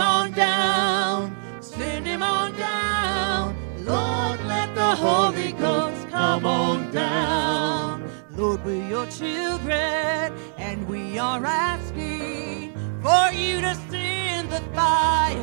him on down. Send him on down. Lord, let the Holy Ghost come on down. Lord, we're your children, and we are asking for you to send the fire.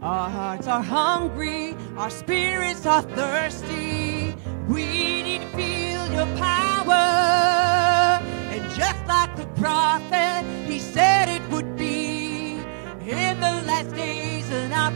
Our hearts are hungry, our spirits are thirsty. We need to feel your power. And just like the prophet, he said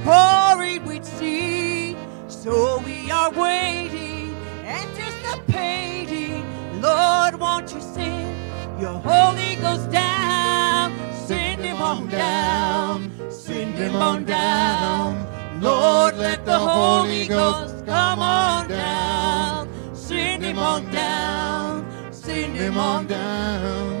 outpouring we'd see. So we are waiting, anticipating. Lord, won't you send your Holy Ghost down? Send him on down, send him on down. Lord, let the Holy Ghost come on down. Send him on down, send him on down.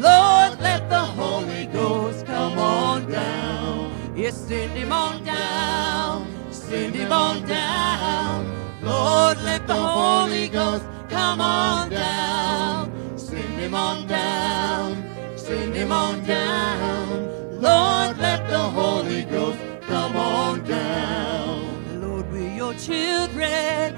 Lord, let the Holy Ghost come on down. Yes, send him on down, send him on down. Lord, let the Holy Ghost come on down. Send him on down, send him on down. Lord, let the Holy Ghost come on down. Lord, we're your children,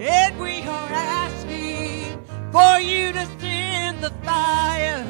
and we are asking for you to send the fire.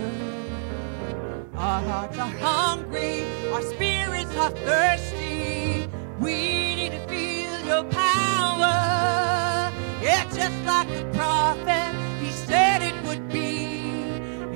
Our hearts are hungry, our spirits are thirsty. We need to feel your power. Yeah, just like the prophet, he said it would be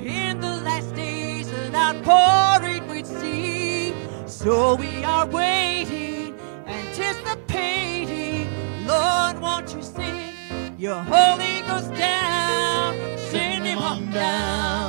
in the last days an outpouring we'd see. So we are waiting, anticipating. Lord, won't you send your Holy Ghost down? Send him on down,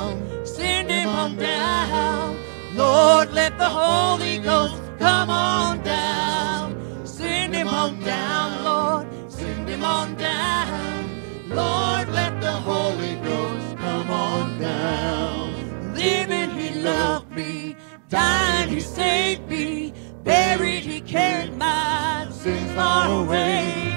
on down. Lord, let the Holy Ghost come on down. Send him on down, Lord. Send him on down. Lord, let the Holy Ghost come on down. Living, he loved me. Dying, he saved me. Buried, he carried my sins far away.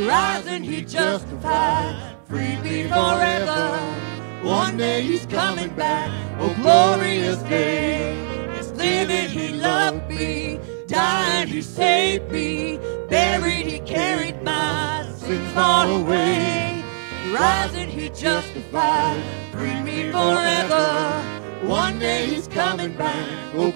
Rising, he justified. Freed me forever. One day he's coming back. Oh, glorious day. It's living, he loved me. Dying, he saved me. Buried, he carried my sins far away. Rising, he justified. Freed me forever. One day he's coming back. Oh,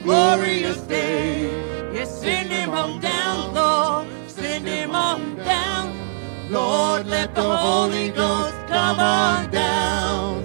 glorious day. Yes, send him on down, Lord. Send him on down. Lord, let the Holy Ghost come on down.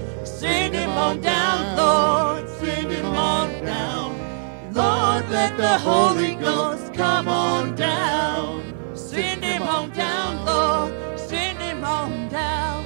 Send him on down, Lord. Send him on down. Lord, let the Holy Ghost come on down. Send him on down, Lord. Send him on down.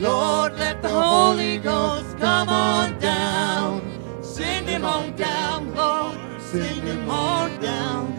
Lord, let the Holy Ghost come on down. Send him on down, Lord. Send him on down.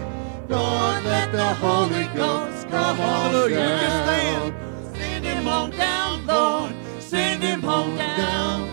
Lord, let the Holy Ghost come on Hallelujah. You can down. stand. Send him on down, Lord. Send him on down.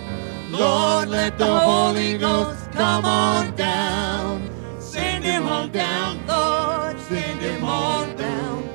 Lord, let the Holy Ghost come on down. Send him on down, Lord. Send him on down.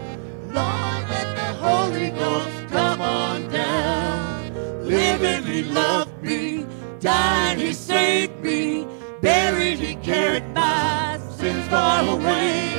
Lord, let the Holy Ghost come on down. Living, he loved me. Dying, he saved me. Buried, he carried my sins far away.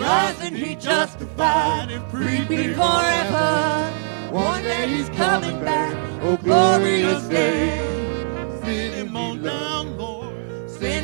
Rising, he justified and freed me forever. One day he's coming back. Oh, glorious day.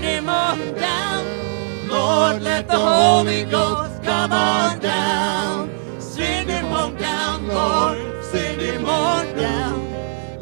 Him on down. Lord, let the Holy Ghost come on down. Send him on down, Lord. Send him on down.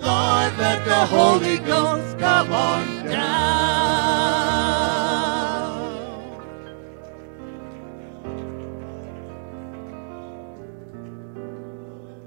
Lord, let the Holy Ghost come on down.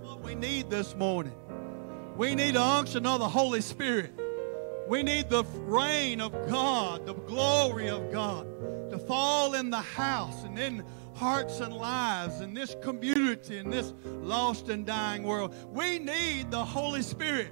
What we need this morning. We need the unction of the Holy Spirit. We need the rain of God, the glory of God to fall in the house and in hearts and lives in this community, in this lost and dying world. We need the Holy Spirit.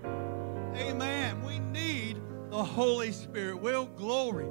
Amen. We need the Holy Spirit. Well, glory.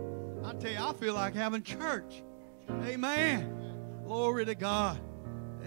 I tell you, I feel like having church. Amen. Glory to God.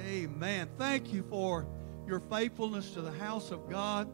Amen. Thank you for your faithfulness to the house of God.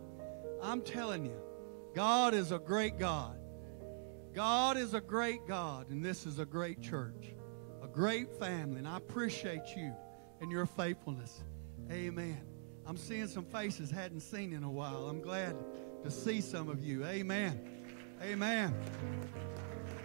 I'm telling you, God is a great God. God is a great God, and this is a great church. A great family, and I appreciate you and your faithfulness. Amen. I'm seeing some faces hadn't seen in a while. I'm glad to see some of you. Amen. Amen.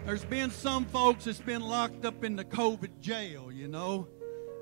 There's been some folks that's been locked up in the COVID jail, you know.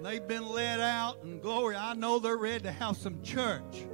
They've been let out, and glory, I know they're ready to have some church.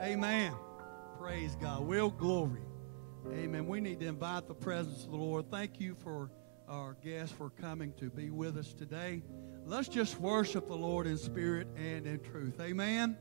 Amen. Praise God. Will glory. Amen. We need to invite the presence of the Lord. Thank you for our guests for coming to be with us today. Let's just worship the Lord in spirit and in truth. Amen.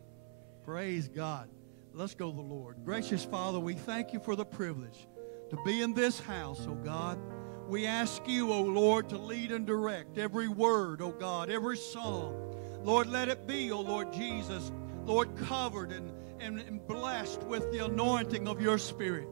Praise God. Let's go to the Lord. Gracious Father, we thank you for the privilege to be in this house, oh God. We ask you, oh Lord, to lead and direct every word, oh God, every song. Lord, let it be, oh Lord Jesus, Lord, covered and, and blessed with the anointing of your Spirit.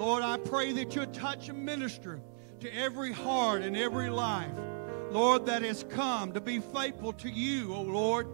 Lord, I pray that you touch and minister to every heart and every life, Lord, that has come to be faithful to you, oh Lord,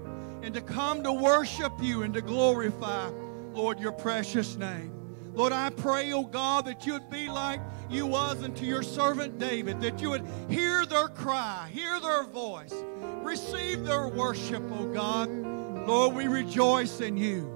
and to come to worship you and to glorify, Lord, your precious name. Lord, I pray, oh God, that you would be like you was unto your servant David, that you would hear their cry, hear their voice, receive their worship, oh God. Lord, we rejoice in you.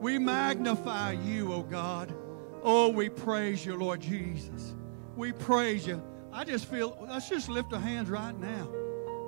We magnify you, oh God. Oh, we praise you, Lord Jesus. We praise you. I just feel, let's just lift our hands right now.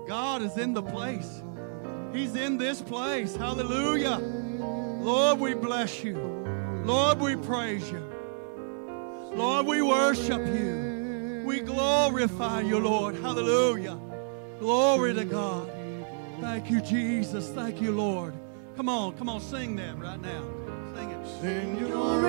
God is in the place. He's in this place. Hallelujah. Lord, we bless you. Lord, we praise you. Lord, we worship you. We glorify you, Lord. Hallelujah. Glory to God. Thank you, Jesus. Thank you, Lord. Come on, come on, sing that right now. Sing it. Sing your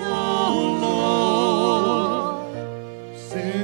reign, oh Lord. Sing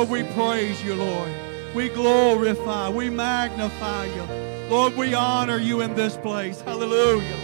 Lord, we praise you, Lord. We glorify, we magnify you. Lord, we honor you in this place. Hallelujah.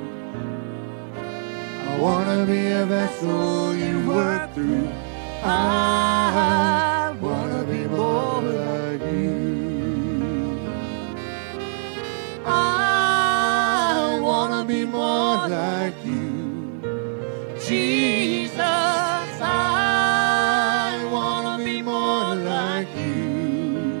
Like you.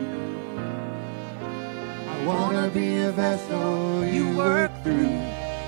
I wanna be a vessel you work through.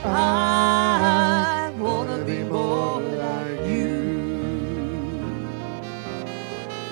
I wanna be more like you.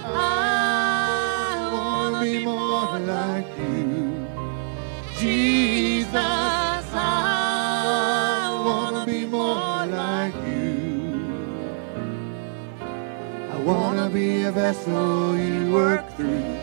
I wanna be more like you. Jesus. I wanna be more like you. I wanna be a vessel you work through.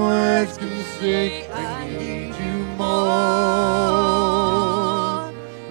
Words can say. I need you more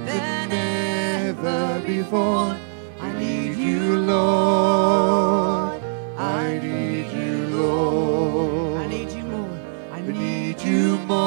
than ever before. I need you, Lord. I need you, Lord. I need you more. I I need you more,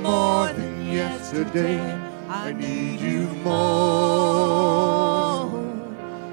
more than yesterday. I need you more,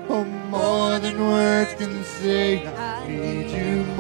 oh, more than words can say.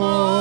More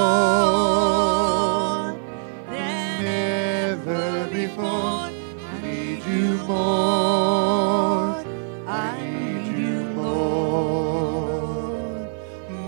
before. I need you more. I need you more,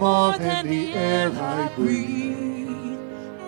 more than the air I breathe.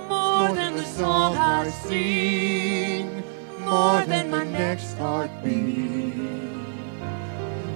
more than the song I sing, more than my next heartbeat,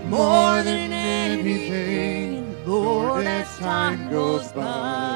more than anything, Lord, as time goes by,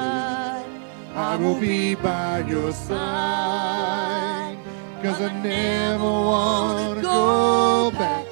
I will be by your side. Cause I never wanna go back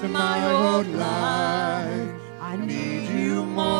to my old life. I Need you more,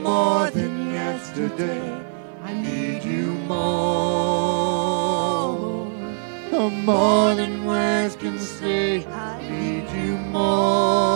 more than yesterday. I need you more, oh, more than words can say. I need you more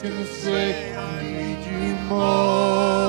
can say. I need you more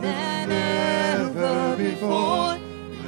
than ever before. I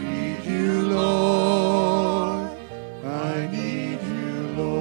need you, Lord. I need you, Lord.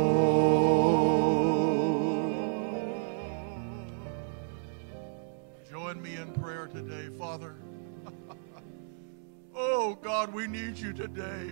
Join me in prayer today, Father. oh, God, we need you today.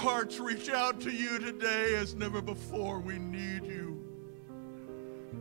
Hearts reach out to you today as never before. We need you.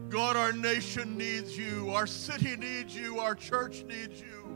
God, our nation needs you. Our city needs you. Our church needs you.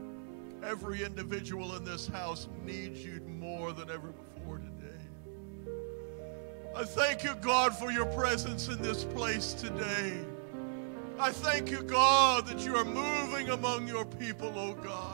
Every individual in this house needs you more than ever before today. I thank you, God, for your presence in this place today. I thank you, God, that you are moving among your people, oh God.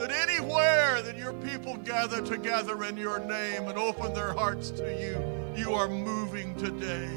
That anywhere that your people gather together in your name and open their hearts to you, you are moving today.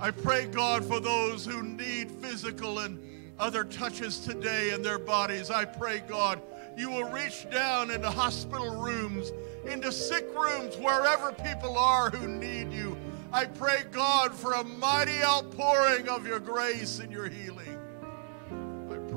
I pray, God, for those who need physical and other touches today in their bodies. I pray, God, you will reach down into hospital rooms, into sick rooms, wherever people are who need you. I pray, God, for a mighty outpouring of your grace and your healing.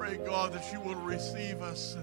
Pray, God, that you will receive us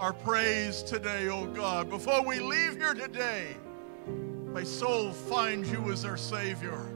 our praise today, oh God. Before we leave here today, my soul finds you as our Savior.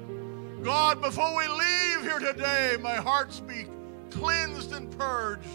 God, before we leave here today, my hearts be cleansed and purged.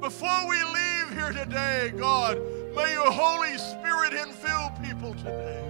Before we leave here today, God, may your Holy Spirit infill people today.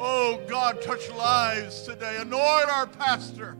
Oh, God, touch lives today. Anoint our pastor.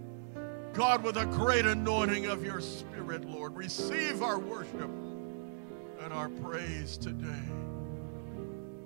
God, with a great anointing of your Spirit, Lord. Receive our worship and our praise today.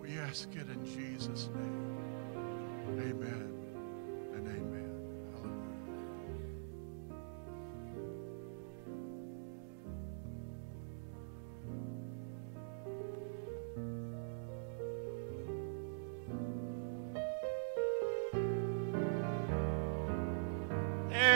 We ask it in Jesus' name. Amen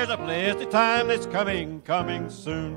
There's a blessed time that's coming, coming soon.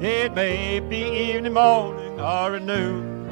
It may be evening, morning, or noon.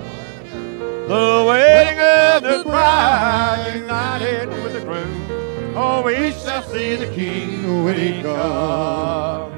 The wedding of the bride united with the groom. Oh, we shall see the King when he comes.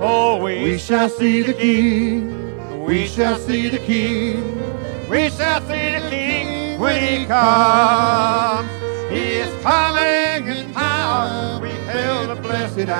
Oh, we, We shall see the King. We shall see the King. We shall see the King when he comes.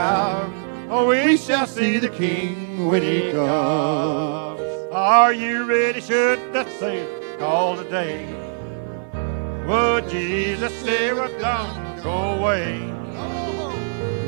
Hour. Oh, we shall see the King when he comes. Are you ready? Should the saint call today? Would Jesus say we're done? Go away.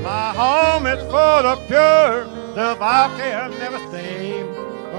My home is for the pure. The vow can never stain.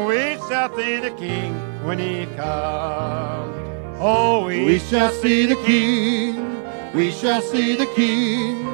We shall see the King when he comes. Oh, we, We shall see the King. We shall see the King.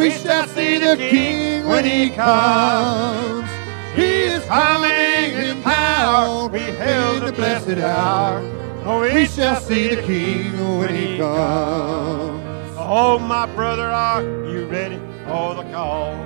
We shall see the King when he comes. He is coming in power. We hail the blessed hour. Oh, We shall see the King when he comes. Oh, my brother, are you ready for the call?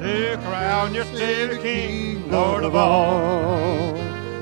To crown your Savior King, Lord of all.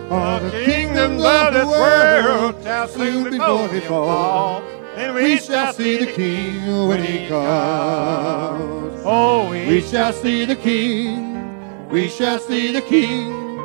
The kingdoms of this world shall soon before him fall. And We shall see the King when he comes. Oh, We shall see the King. We shall see the King.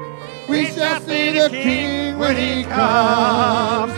We shall see the King when he comes.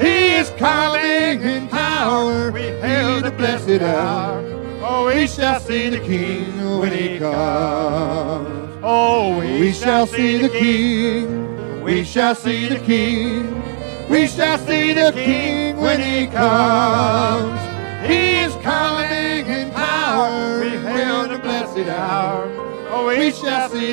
He is coming in power. We hail the blessed hour. Oh, We shall see the King when he comes. Oh, We shall see the King. We shall see the King. We shall see the King when he comes. He is coming in power. We hail the blessed hour. Oh, We shall see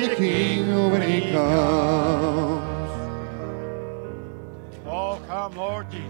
the King when he comes. Oh, come, Lord Jesus.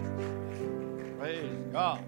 Praise God.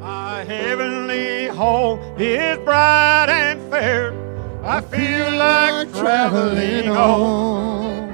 My heavenly home is bright and fair. I feel like traveling home.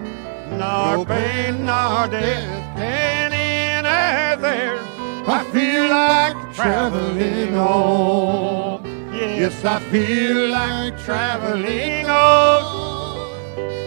Nor pain nor death can enter there. I feel like traveling home. Yes, I feel like traveling home.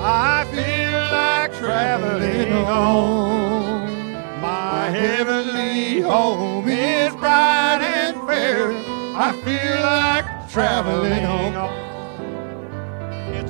I feel like traveling home. My heavenly home is bright and fair. I feel like traveling home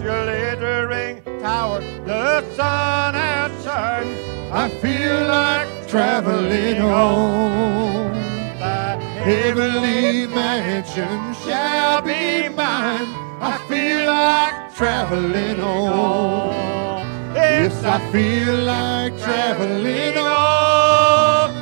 glittering tower, the sun outside. I feel like traveling home. My heavenly mansion shall be mine. I feel like traveling home. Yes, I feel like traveling home.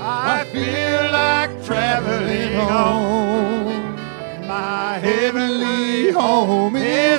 I feel like traveling home. My heavenly home is.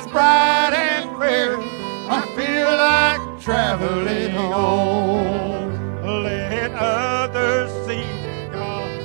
Traveling on. Let others see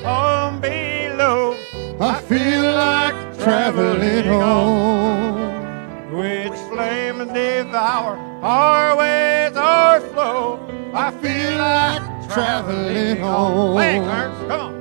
home below. I feel like traveling on. Which flames devour our ways are slow. I feel like traveling on. Hey, Clarence, come on.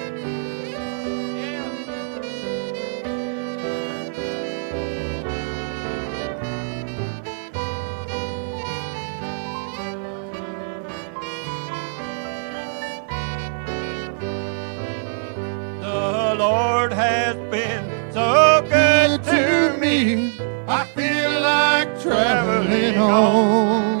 I feel like traveling home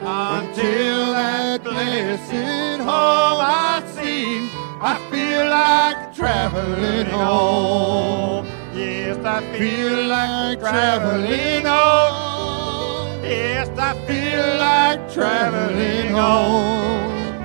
until that blessed home I see. I feel like traveling home. Yes, I Feel like traveling home. Yes, I Feel like traveling home.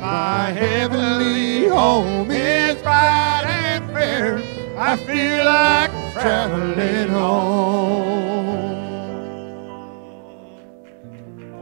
My heavenly home is bright and fair. I feel like traveling on.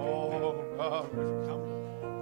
Oh, God, come,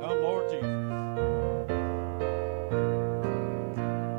come, Lord Jesus.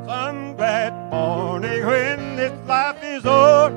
Some glad morning when this life is o'er,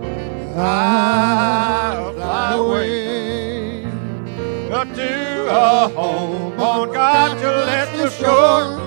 I'll fly away to a home on God's celestial shore.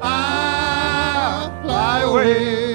I'll fly away. Oh,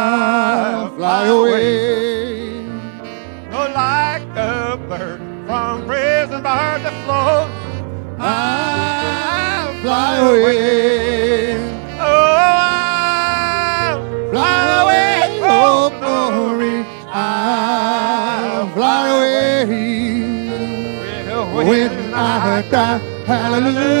hallelujah,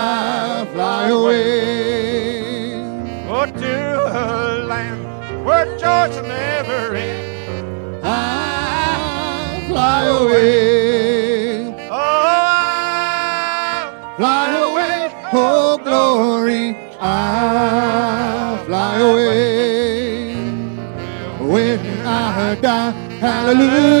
hallelujah,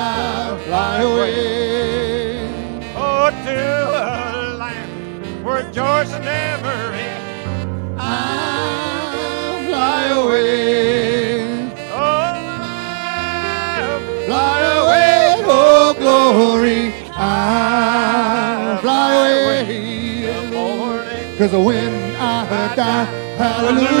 hallelujah,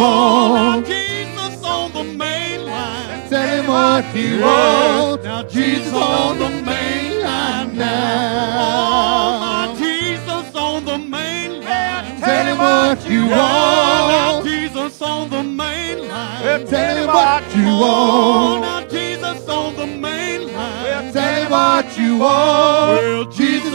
wants. Jesus on the main line. Tell him what he wants. Now Jesus on the main line now. Jesus on the main line. Tell him what you Yeah, now want. Jesus on the main line. Tell him what you want. now Jesus on the main line. Tell him what you want. Well, Jesus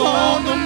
on the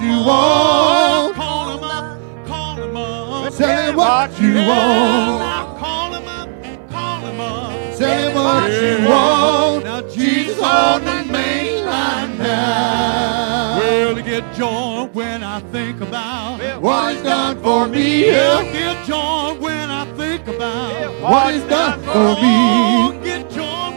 you want. Call him up, call him up. Tell him what you want. Call him up call him up. Tell him what you want. Now Jesus on the main line now. Well, to get joy when I think about what he's done for me. Yeah, get joy when I think about what he's done for me. Get joy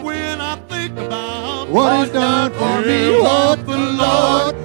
when I think about what he's done for me. What the Lord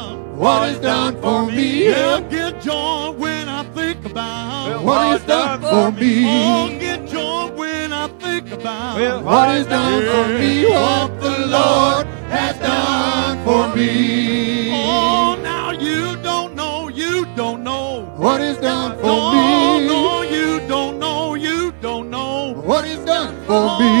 What is done for me. Yeah, get joy when I think about What is done for Oh, me. get joy when I think about What is done for me. What the Lord has done for me. Oh, now you don't know, you don't know. What is done for No, me. no, you don't know, you don't know. What is done for Oh, me. no,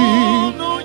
you don't know,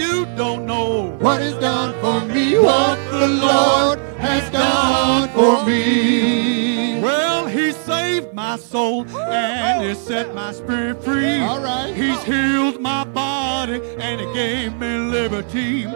you don't know. What is done for me. What the Lord has done for me. Well, he saved my soul and he set my spirit free. All right. He's healed my body and he gave me liberty.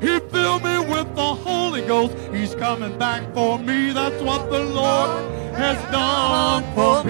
He filled me with the Holy Ghost. He's coming back for me. That's what the Lord has done for me.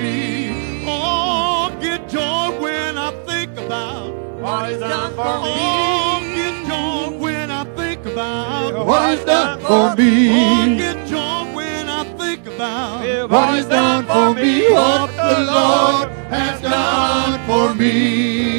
What is done for me. get joy when I think about What is done for me. What the Lord has done for me.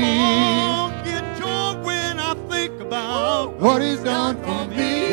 Get joy when I think about What is done for me.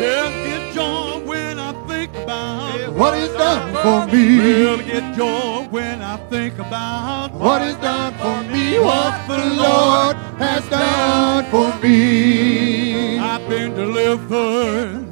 Get joy when I think about What is done for me. get joy when I think about What is done for me. What the Lord has done for me. I've been delivered.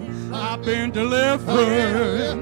I've been delivered.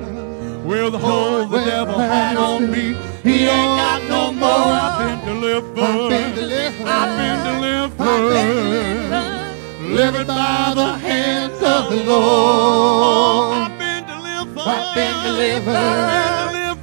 Where the hold the devil had on me, he ain't got no more. I've been delivered. I've been delivered. I've been delivered. Living by the hands of the Oh, Lord. I've been delivered. I've been delivered.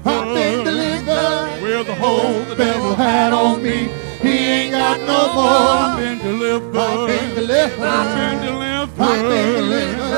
I've been delivered. Where the hold the devil had on me, he ain't got no more. I've been delivered. I've been delivered. I've been delivered.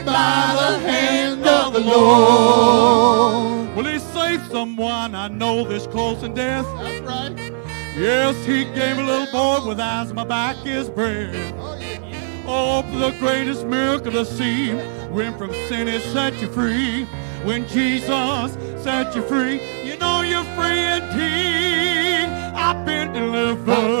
By the hand of the Lord. Will he save someone I know that's close in death? That's right. Yes, he gave a little boy with asthma back his breath. Oh, yeah. Oh, the greatest miracle to see when from sin is set you free. When Jesus set you free, you know you're free indeed. I've been delivered. I've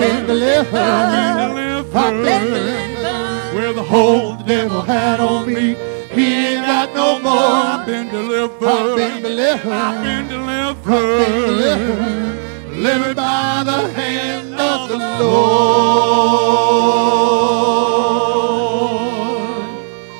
been delivered. I've been delivered. I've been delivered. Where the whole The devil had on me, he ain't got no more. I've been delivered. I've been delivered. I've been delivered. I've been delivered. Living by the hand of the Lord.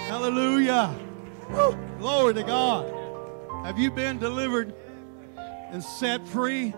Hallelujah. Woo. Glory to God. Have you been delivered and set free,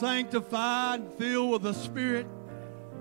sanctified, filled with the Spirit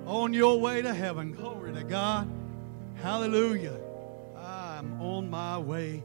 on your way to heaven? Glory to God. Hallelujah. On my way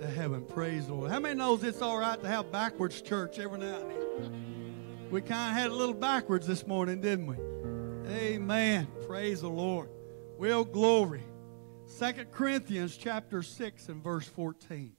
to heaven. Praise the Lord. How many knows it's all right to have backwards church every now and then? We kind of had a little backwards this morning, didn't we? Amen. Praise the Lord. Well, glory. Second Corinthians chapter 6 and verse 14.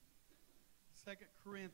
Second Corinthians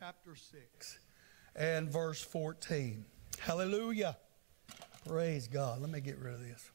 chapter 6 and verse 14. Hallelujah. Praise God. Let me get rid of this.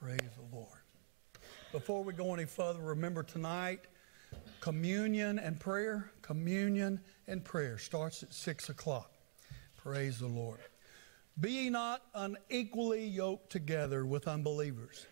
Praise the Lord. Before we go any further, remember tonight communion and prayer. Communion and prayer starts at 6 o'clock. Praise the Lord. Be ye not unequally yoked together with unbelievers.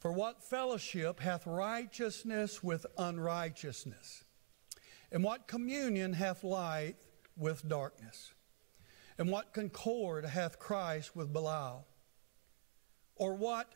For what fellowship hath righteousness with unrighteousness? And what communion hath light with darkness? And what concord hath Christ with Belial? Or what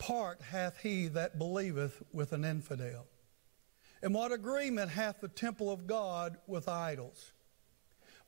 part hath he that believeth with an infidel? And what agreement hath the temple of God with idols?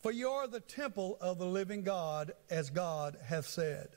For you are the temple of the living God, as God hath said.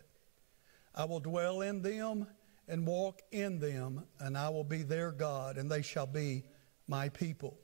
I will dwell in them and walk in them, and I will be their God, and they shall be my people.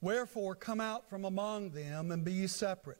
Wherefore come out from among them and be ye separate,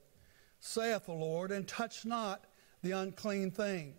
saith the Lord, and touch not the unclean thing.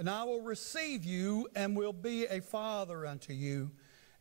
And I will receive you and will be a father unto you,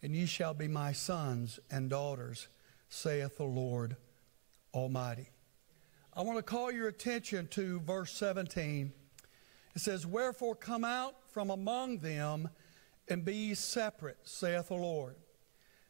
and ye shall be my sons and daughters, saith the Lord Almighty. I want to call your attention to verse 17. It says, Wherefore come out from among them and be ye separate, saith the Lord,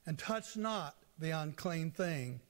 and touch not the unclean thing,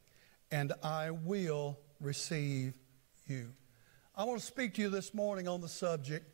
and I will receive you. I want to speak to you this morning on the subject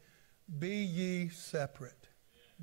Be ye separate.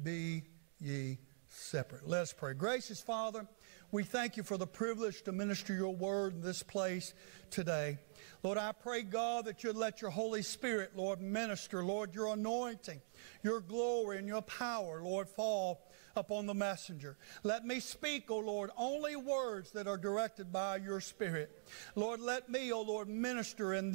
Be ye separate. Let us pray. Gracious Father, we thank you for the privilege to minister your word in this place today. Lord, I pray, God, that you'd let your Holy Spirit, Lord, minister, Lord, your anointing, your glory, and your power, Lord, fall upon the messenger. Let me speak, O Lord, only words that are directed by your Spirit. Lord, let me, O Lord, minister in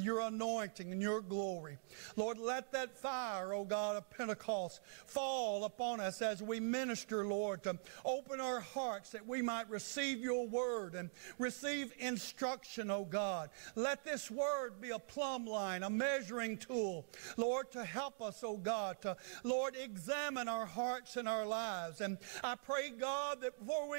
your anointing and your glory. Lord, let that fire, O God, of Pentecost fall upon us as we minister, Lord, to open our hearts that we might receive your word and receive instruction, O God. Let this word be a plumb line, a measuring tool, Lord, to help us, O God, to, Lord, examine our hearts and our lives. And I pray, God, that before we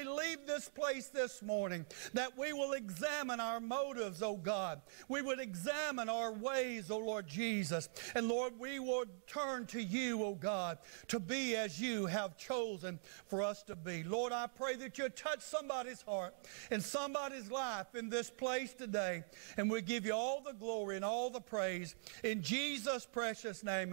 leave this place this morning, that we will examine our motives, oh God. We would examine our ways, oh Lord Jesus. And Lord, we would turn to you, oh God, to be as you have chosen for us to be. Lord, I pray that you touch somebody's heart and somebody's life in this place today. And we give you all the glory and all the praise in Jesus' precious name.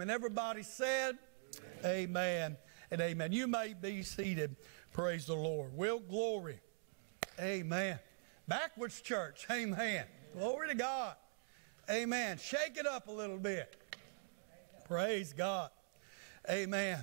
And everybody said, Amen, amen and amen. You may be seated. Praise the Lord. Will glory. Amen. Backwards church. Amen. Glory to God. Amen. Shake it up a little bit. Praise God. Amen.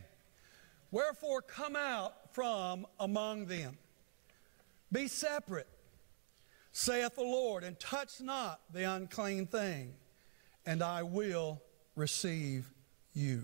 Wherefore come out from among them. Be separate, saith the Lord, and touch not the unclean thing, and I will receive you.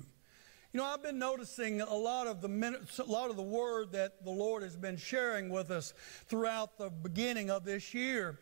You know, I've been noticing a lot of the minutes, a lot of the word that the Lord has been sharing with us throughout the beginning of this year.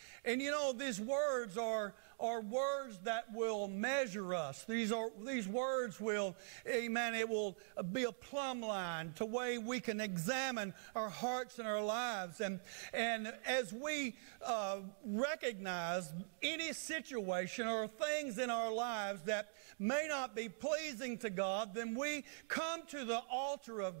And you know, these words are, are words that will measure us. These are these words will, amen, it will be a plumb line to way we can examine our hearts and our lives. And and as we uh, recognize any situation or things in our lives that may not be pleasing to God, then we come to the altar of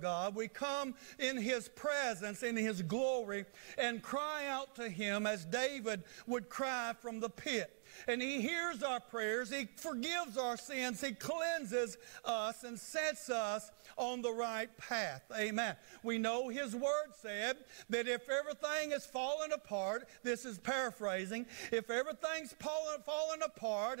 God. We come in His presence, in His glory, and cry out to Him as David would cry from the pit and He hears our prayers. He forgives our sins. He cleanses us and sets us on the right path. Amen. We know His Word said that if everything is falling apart, this is paraphrasing, if everything's falling, apart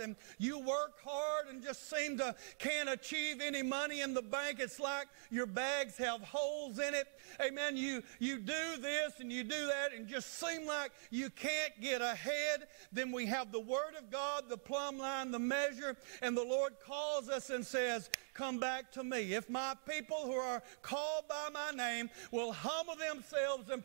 and you work hard and just seem to can't achieve any money in the bank, it's like your bags have holes in it. Amen. You, you do this and you do that and just seem like you can't get ahead. Then we have the Word of God, the plumb line, the measure, and the Lord calls us and says, Come back to me. If my people who are called by my name will humble themselves and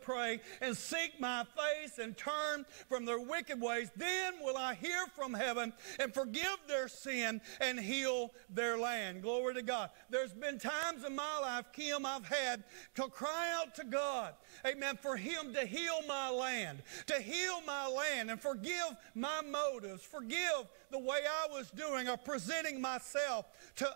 pray and seek my face and turn from their wicked ways, then will I hear from heaven and forgive their sin and heal their land. Glory to God. There's been times in my life, Kim, I've had to cry out to God amen, for Him to heal my land, to heal my land and forgive my motives, forgive the way I was doing or presenting myself to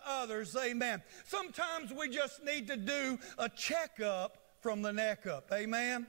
others, amen. Sometimes we just need to do a checkup from the neck up, amen.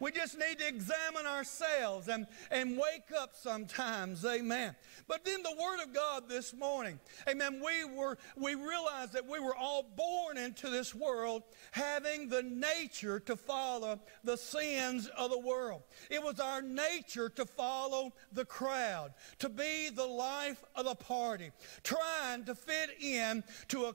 We just need to examine ourselves and, and wake up sometimes. Amen. But then the Word of God this morning, amen, we were we realized that we were all born into this world having the nature to follow the sins of the world. It was our nature to follow the crowd, to be the life of the party, trying to fit in to a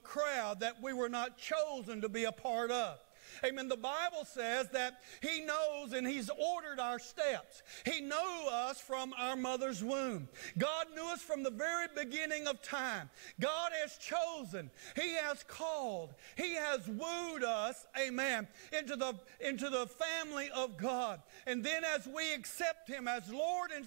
crowd that we were not chosen to be a part of. Amen. The Bible says that He knows and He's ordered our steps. He knew us from our mother's womb. God knew us from the very beginning of time. God has chosen. He has called. He has wooed us, amen, into the, into the family of God. And then as we accept him as Lord and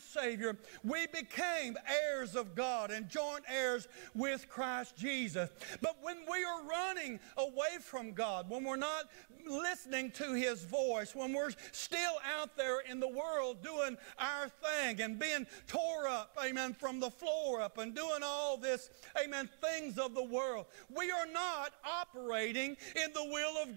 Savior, we became heirs of God and joint heirs with Christ Jesus. But when we are running away from God, when we're not listening to his voice, when we're still out there in the world doing our thing and being tore up, amen, from the floor up and doing all this, amen, things of the world, we are not operating in the will of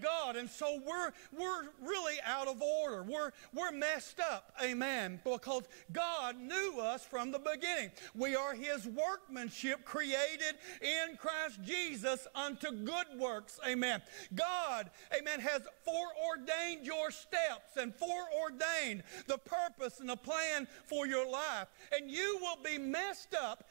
God. And so we're, we're really out of order. We're, we're messed up, amen, because God knew us from the beginning. We are his workmanship created in Christ Jesus unto good works, amen. God, amen, has foreordained your steps and foreordained the purpose and the plan for your life. And you will be messed up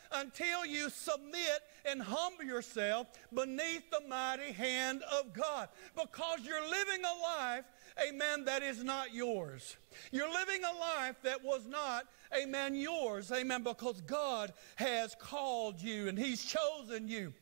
until you submit and humble yourself beneath the mighty hand of God because you're living a life, amen, that is not yours. You're living a life that was not, amen, yours, amen, because God has called you and He's chosen you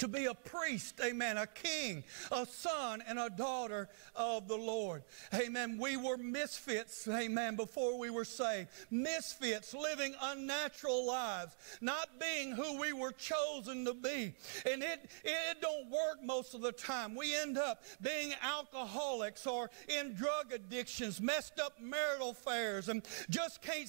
to be a priest, amen, a king, a son, and a daughter of the Lord. Amen. We were misfits, amen, before we were saved. Misfits, living unnatural lives, not being who we were chosen to be. And it, it don't work most of the time. We end up being alcoholics or in drug addictions, messed up marital affairs, and just can't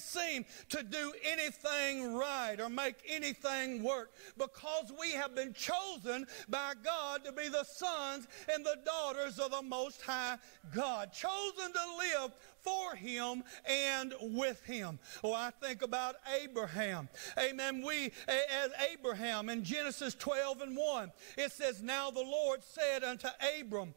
seem to do anything right or make anything work because we have been chosen by God to be the sons and the daughters of the Most High God, chosen to live for him and with him. Oh, I think about Abraham. Amen. We, as Abraham in Genesis 12 and 1, it says, Now the Lord said unto Abram,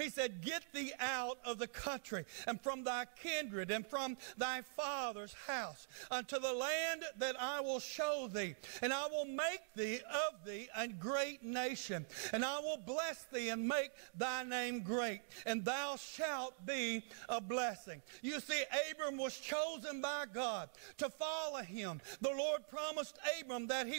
He said, Get thee out of the country and from thy kindred and from thy father's house unto the land that I will show thee. And I will make thee of thee a great nation. And I will bless thee and make thy name great. And thou shalt be a blessing. You see, Abram was chosen by God to follow him. The Lord promised Abram that he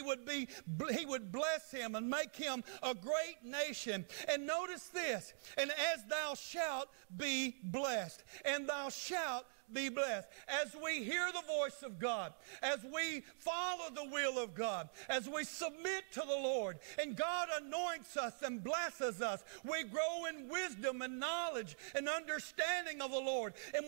would be he would bless him and make him a great nation. And notice this, and as thou shalt be blessed, and thou shalt be blessed. As we hear the voice of God, as we follow the will of God, as we submit to the Lord, and God anoints us and blesses us, we grow in wisdom and knowledge and understanding of the Lord, and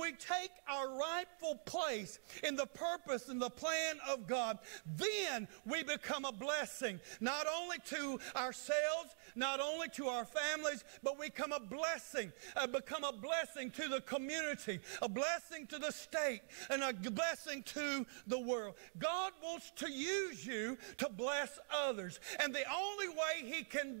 we take our rightful place in the purpose and the plan of God. Then we become a blessing, not only to ourselves, not only to our families, but we become a blessing, uh, become a blessing to the community, a blessing to the state, and a blessing to the world. God wants to use you to bless others. And the only way He can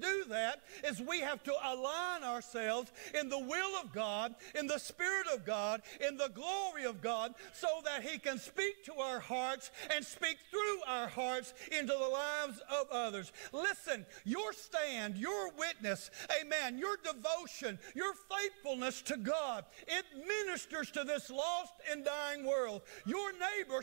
do that is we have to align ourselves in the will of God, in the Spirit of God, in the glory of God, so that He can speak to our hearts and speak through our hearts into the lives of others. Listen, your stand, your witness, amen, your devotion, your faithfulness to God, it ministers to this lost and dying world. Your neighbor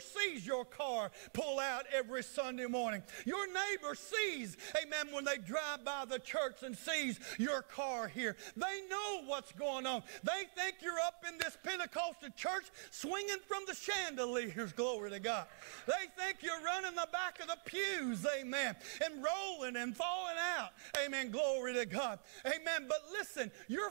sees your car pull out every Sunday morning. Your neighbor sees, amen, when they drive by the church and sees your car here. They know what's going on. They think you're up in this Pentecostal church swinging from the chandeliers, glory to God. They think you're running the back of the pews, amen, and rolling and falling out, amen, glory to God. Amen. But listen, your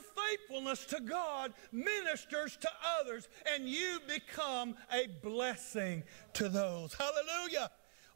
faithfulness to God ministers to others, and you become a blessing to those. Hallelujah.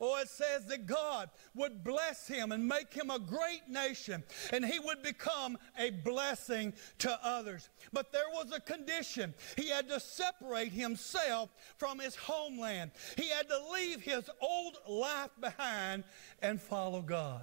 Oh, it says that God would bless him and make him a great nation, and he would become a blessing to others. But there was a condition. He had to separate himself from his homeland, he had to leave his old life behind and follow God.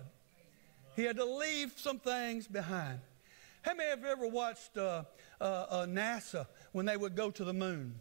He had to leave some things behind. How many of you ever watched uh, uh, uh, NASA when they would go to the moon?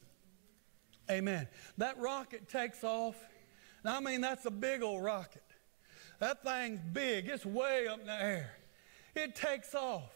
Amen. That rocket takes off. I mean, that's a big old rocket. That thing's big. It's way up in the air. It takes off.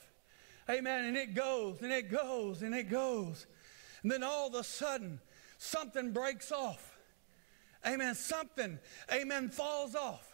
Amen. And it goes and it goes and it goes. And then all of a sudden, something breaks off. Amen. Something, amen, falls off.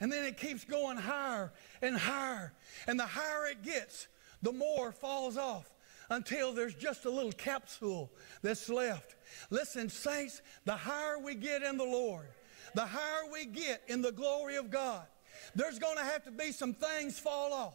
And then it keeps going higher and higher. And the higher it gets, the more falls off until there's just a little capsule that's left. Listen, saints, the higher we get in the Lord, the higher we get in the glory of God, there's going to have to be some things fall off.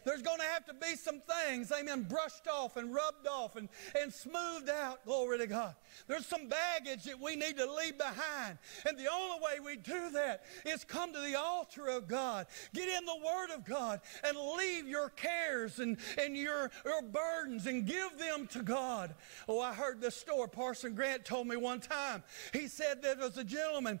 There's going to have to be some things, amen, brushed off and rubbed off and, and smoothed out, glory to God. There's some baggage that we need to leave behind. And the only way we do that is come to the altar of God, get in the Word of God, and leave your cares and, and your, your burdens and give them to God. Oh, I heard this story. Parson Grant told me one time. He said there was a gentleman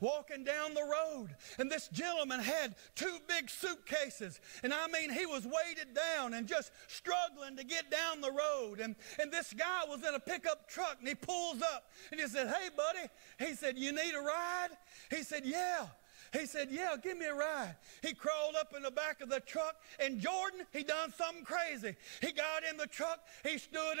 walking down the road, and this gentleman had two big suitcases. And I mean, he was weighted down and just struggling to get down the road. And, and this guy was in a pickup truck, and he pulls up and he said, Hey, buddy. He said, You need a ride? He said, Yeah. He said, Yeah, give me a ride. He crawled up in the back of the truck, and Jordan, he done something crazy. He got in the truck, he stood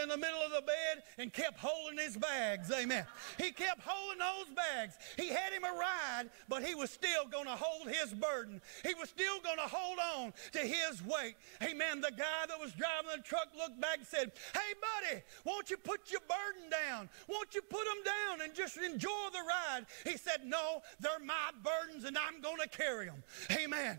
in the middle of the bed and kept holding his bags. Amen. He kept holding those bags. He had him a ride, but he was still going to hold his burden. He was still going to hold on to his weight. Amen. The guy that was driving the truck looked back and said, Hey, buddy, won't you put your burden down? Won't you put them down and just enjoy the ride? He said, No, they're my burdens, and I'm going to carry them. Amen.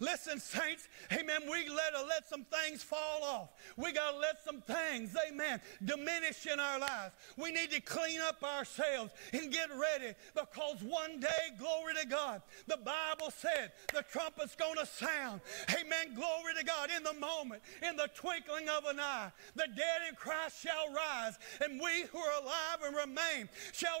Listen, saints, amen, we let, let some things fall off. We got to let some things, amen, diminish in our lives. We need to clean up ourselves and get ready because one day, glory to God, the Bible said the trumpet's going to sound. Amen. Glory to God. In the moment, in the twinkling of an eye, the dead in Christ shall rise, and we who are alive and remain shall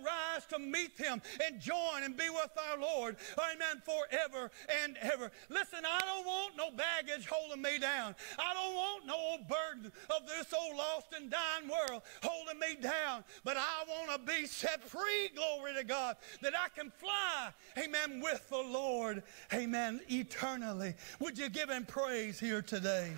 rise to meet him and join and be with our Lord. Amen forever and ever. Listen, I don't want no baggage holding me down. I don't want no old burden of this old lost and dying world holding me down. But I want to be set free, glory to God, that I can fly, amen, with the Lord, amen, eternally. Would you give him praise here today?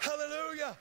Hallelujah.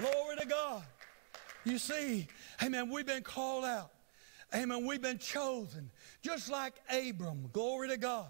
Glory to God. You see, amen, we've been called out. Amen. We've been chosen just like Abram. Glory to God.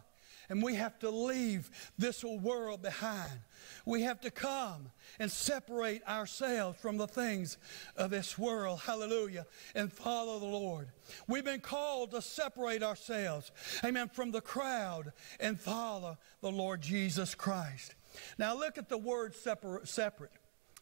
And we have to leave this world behind. We have to come and separate ourselves from the things of this world. Hallelujah. And follow the Lord. We've been called to separate ourselves, amen, from the crowd and follow the Lord Jesus Christ. Now look at the word separate. Separate.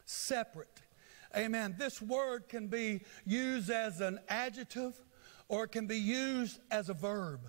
Separate. Amen. This word can be used as an adjective or it can be used as a verb.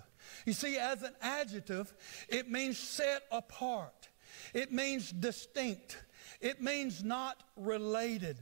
You see, as an adjective, it means set apart. It means distinct. It means not related.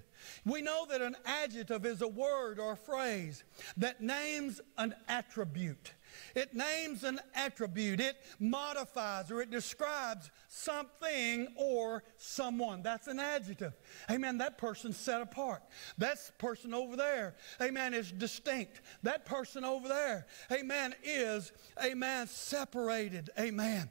We know that an adjective is a word or a phrase that names an attribute. It names an attribute. It modifies or it describes something or someone. That's an adjective. Amen. That person's set apart. That person over there, amen, is distinct. That person over there, amen, is, amen, separated. Amen.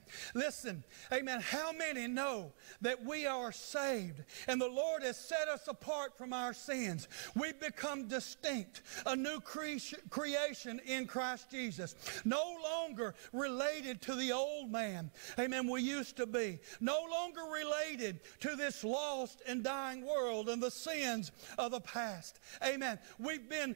Listen, amen. How many know that we are saved and the Lord has set us apart from our sins? We've become distinct, a new cre- creation in Christ Jesus. No longer related to the old man, amen, we used to be. No longer related to this lost and dying world and the sins of the past. Amen. We've been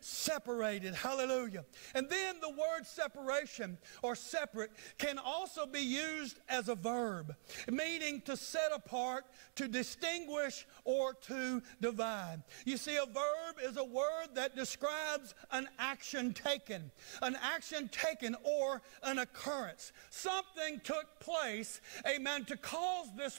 separated. Hallelujah. And then the word separation or separate can also be used as a verb, meaning to set apart, park to distinguish, or to divide. You see, a verb is a word that describes an action taken, an action taken or an occurrence. Something took place, amen, to cause this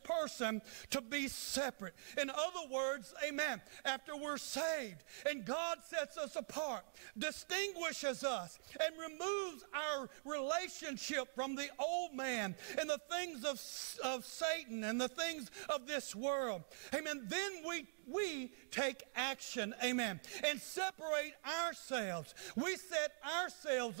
person to be separate. In other words, amen, after we're saved and God sets us apart, distinguishes us, and removes our relationship from the old man and the things of, of Satan and the things of this world. Amen. Then we we take action, amen, and separate ourselves. We set ourselves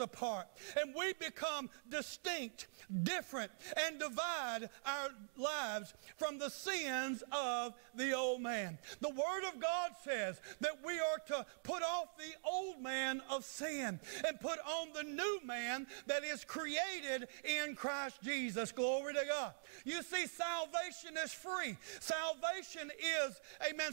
apart and we become distinct, different and divide our lives from the sins of the old man. The Word of God says that we are to put off the old man of sin and put on the new man that is created in Christ Jesus. Glory to God. You see, salvation is free. Salvation is, amen,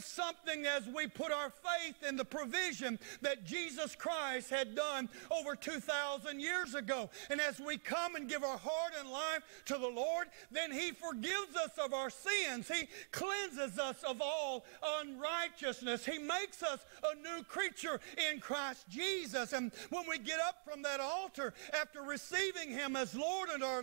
something as we put our faith in the provision that Jesus Christ had done over 2,000 years ago. And as we come and give our heart and life to the Lord, then He forgives us of our sins. He cleanses us of all unrighteousness. He makes us a new creature in Christ Jesus. And when we get up from that altar after receiving Him as Lord in our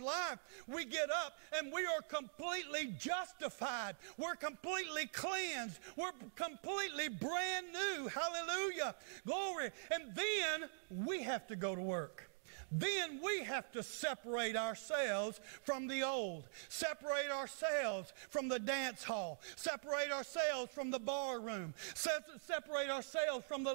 life, we get up and we are completely justified. We're completely cleansed. We're completely brand new. Hallelujah. Glory. And then we have to go to work then we have to separate ourselves from the old, separate ourselves from the dance hall, separate ourselves from the bar room, se- separate ourselves from the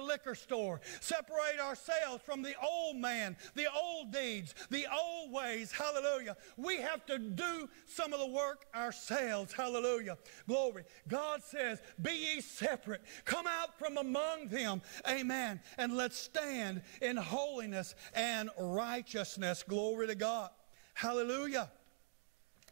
liquor store, separate ourselves from the old man, the old deeds, the old ways. Hallelujah. We have to do some of the work ourselves. Hallelujah. Glory. God says, Be ye separate, come out from among them. Amen. And let's stand in holiness and righteousness righteousness. Glory to God. Hallelujah.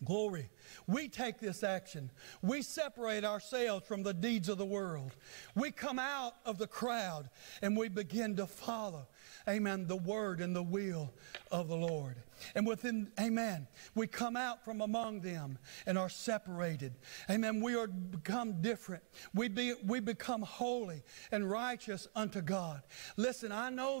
Glory. We take this action. We separate ourselves from the deeds of the world. We come out of the crowd and we begin to follow, amen, the word and the will of the Lord. And within, amen, we come out from among them and are separated. Amen. We are become different. We, be, we become holy and righteous unto God. Listen, I know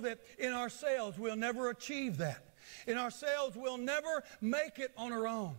that in ourselves we'll never achieve that. In ourselves we'll never make it on our own.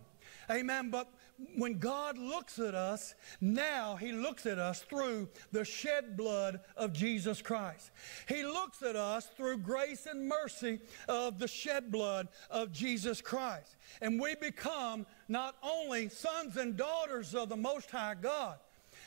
Amen. But when God looks at us, now He looks at us through the shed blood of Jesus Christ. He looks at us through grace and mercy of the shed blood of Jesus Christ. And we become not only sons and daughters of the Most High God,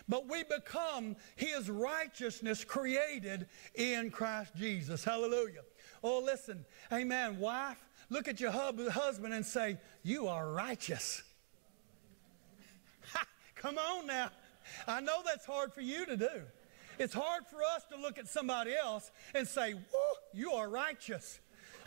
but we become His righteousness created in Christ Jesus. Hallelujah. Oh, listen. Amen. Wife, look at your husband and say, You are righteous. Come on now. I know that's hard for you to do. It's hard for us to look at somebody else and say, Woo, you are righteous.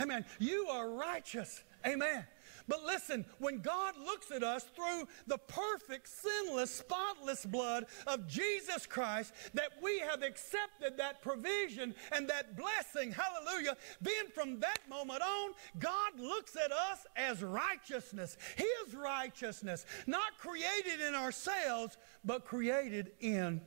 Amen. You are righteous. Amen. But listen, when God looks at us through the perfect, sinless, spotless blood of Jesus Christ, that we have accepted that provision and that blessing, hallelujah, then from that moment on, God looks at us as righteousness, His righteousness, not created in ourselves, but created in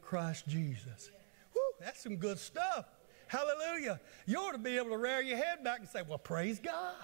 Christ Jesus. Whew, that's some good stuff. Hallelujah. You ought to be able to rear your head back and say, Well, praise God.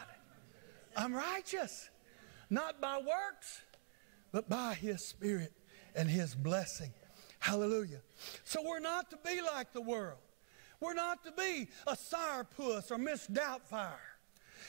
I'm righteous, not by works, but by His Spirit and His blessing. Hallelujah. So we're not to be like the world. We're not to be a sourpuss or Miss Doubtfire.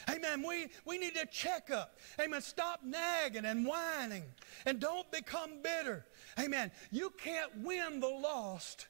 Amen. We, we need to check up. Amen. Stop nagging and whining and don't become bitter. Amen. You can't win the lost.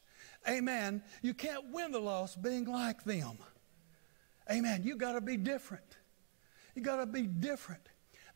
Amen. You can't win the lost being like them. Amen. You got to be different. You got to be different.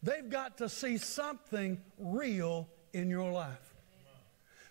They've got to see something real in your life.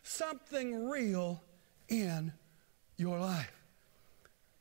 Something real in your life.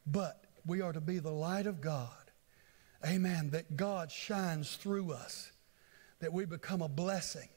But we are to be the light of God. Amen. That God shines through us. That we become a blessing.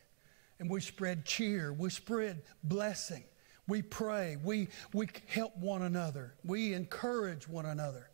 And we spread cheer. We spread blessing. We pray. We, we help one another. We encourage one another.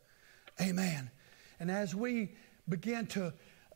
Amen. And as we begin to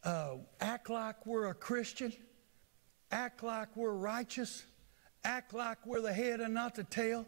uh, act like we're a Christian, act like we're righteous, act like we're the head and not the tail,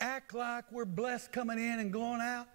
act like we're blessed coming in and going out,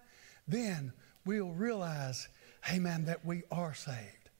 then we'll realize, amen, that we are saved.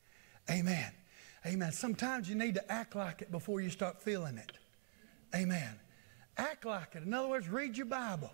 Amen. Amen. Sometimes you need to act like it before you start feeling it. Amen. Act like it. In other words, read your Bible.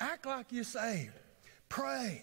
Act like you're saved. Pray.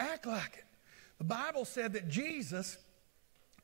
Act like it. The Bible said that Jesus,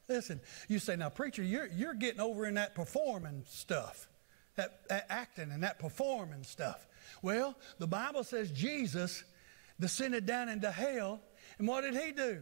listen, you say, now, preacher, you're, you're getting over in that performing stuff, that, that acting and that performing stuff. Well, the Bible says Jesus descended down into hell, and what did he do?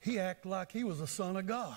He acted like he was the Son of God.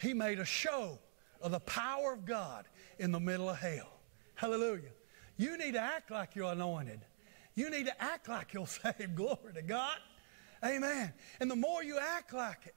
he made a show of the power of God in the middle of hell. Hallelujah. You need to act like you're anointed. You need to act like you're saved. Glory to God. Amen. And the more you act like it,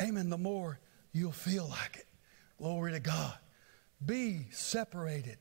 amen, the more you'll feel like it. Glory to God. Be separated.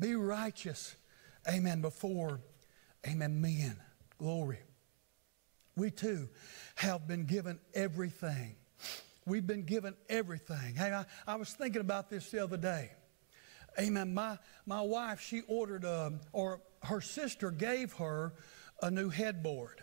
Be righteous. Amen. Before, amen, men. Glory. We too have been given everything. We've been given everything. Hey, I, I was thinking about this the other day. Amen. My, my wife, she ordered, a, um, or her sister gave her a new headboard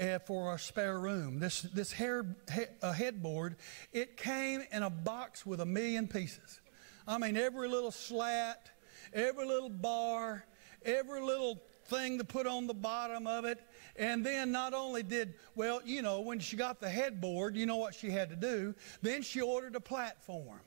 uh, for our spare room. This, this hair, he, headboard, it came in a box with a million pieces. I mean, every little slat, every little bar, every little thing to put on the bottom of it. And then not only did, well, you know, when she got the headboard, you know what she had to do? Then she ordered a platform.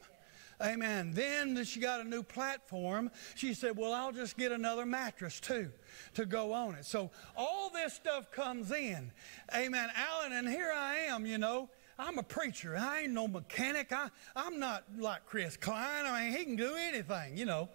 Amen. Then she got a new platform. She said, Well, I'll just get another mattress too to go on it. So all this stuff comes in. Amen. Alan, and here I am, you know. I'm a preacher. I ain't no mechanic. I, I'm not like Chris Klein. I mean, he can do anything, you know.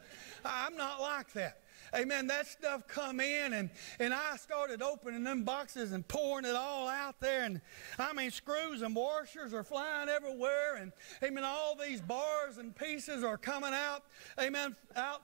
I'm not like that. Amen. That stuff come in and, and I started opening them boxes and pouring it all out there. And I mean, screws and washers are flying everywhere. And amen, all these bars and pieces are coming out. Amen. Out.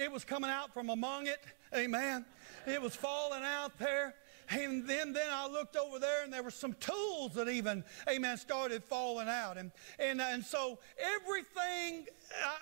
It was coming out from among it. Amen. It was falling out there. And then, then I looked over there and there were some tools that even, amen, started falling out. And, and, uh, and so everything,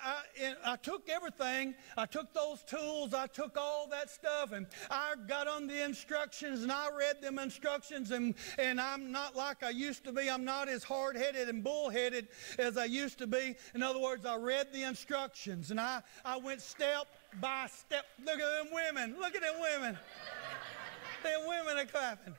I, I, I took everything. I took those tools. I took all that stuff and I got on the instructions and I read them instructions and, and I'm not like I used to be. I'm not as hard-headed and bullheaded as I used to be. In other words, I read the instructions and I, I went step by step. Look at them women. Look at them women. Them women are clapping.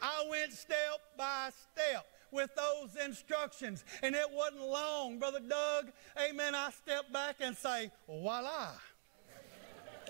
I went step by step with those instructions. And it wasn't long, Brother Doug. Amen. I stepped back and say, voila.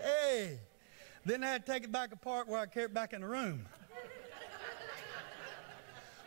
hey. Then I had to take it back apart where I carried it back in the room.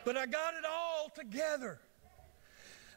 but I got it all together.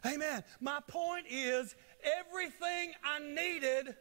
Amen. My point is, everything I needed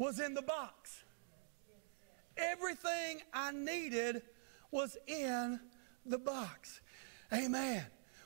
was in the box. Everything I needed was in the box. Amen.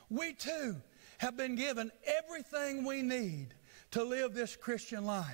We too have been given everything we need to live this Christian life,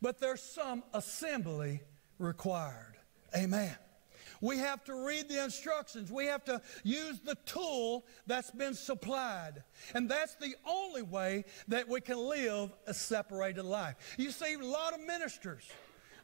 but there's some assembly required. Amen. We have to read the instructions. We have to use the tool that's been supplied. And that's the only way that we can live a separated life. You see, a lot of ministers,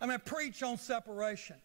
I mean, preach on separation.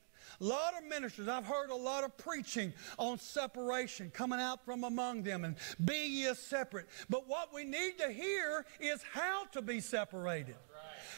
A lot of ministers, I've heard a lot of preaching on separation coming out from among them and be ye separate. But what we need to hear is how to be separated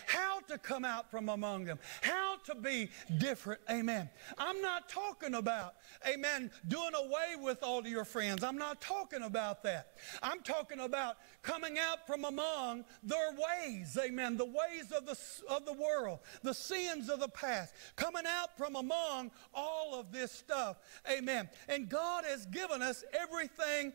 how to come out from among them, how to be different. Amen. I'm not talking about, amen, doing away with all of your friends. I'm not talking about that. I'm talking about coming out from among their ways. Amen. The ways of the, of the world, the sins of the past, coming out from among all of this stuff. Amen. And God has given us everything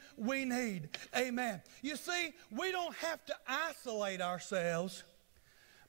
we need. Amen. You see, we don't have to isolate ourselves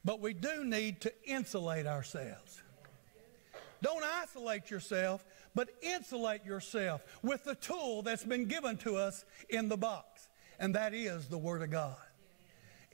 but we do need to insulate ourselves. Don't isolate yourself, but insulate yourself with the tool that's been given to us in the box, and that is the Word of God.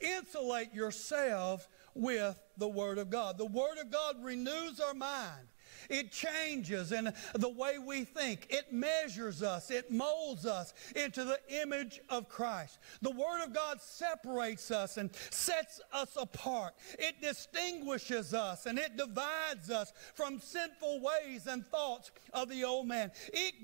Insulate yourselves with the Word of God. The Word of God renews our mind. It changes in the way we think. It measures us. It molds us into the image of Christ. The Word of God separates us and sets us apart. It distinguishes us and it divides us from sinful ways and thoughts of the old man. It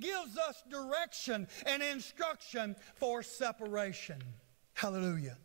gives us direction and instruction for separation. Hallelujah.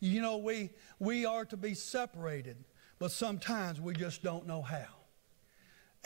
You know, we, we are to be separated, but sometimes we just don't know how.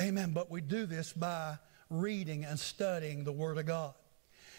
Amen. But we do this by reading and studying the Word of God.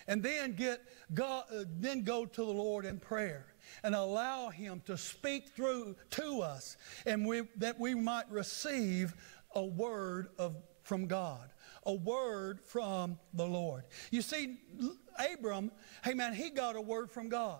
And then get God, uh, then go to the Lord in prayer and allow Him to speak through to us, and we, that we might receive a word of from God, a word from the Lord. You see, Abram, hey man, he got a word from God.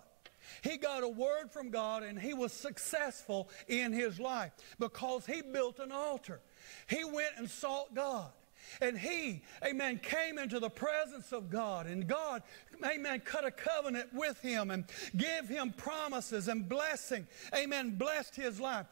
He got a word from God and he was successful in his life because he built an altar. He went and sought God. And he, amen, came into the presence of God. And God, amen, cut a covenant with him and gave him promises and blessing. Amen, blessed his life.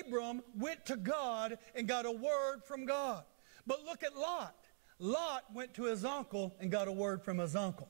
Abram went to God and got a word from God. But look at Lot. Lot went to his uncle and got a word from his uncle.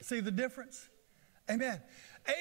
See the difference? Amen.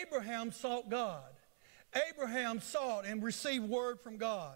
Abraham sought God. Abraham sought and received word from God.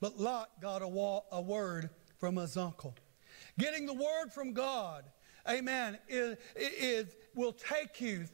But Lot got a, wa- a word from his uncle. Getting the word from God, amen, is, is, will take you,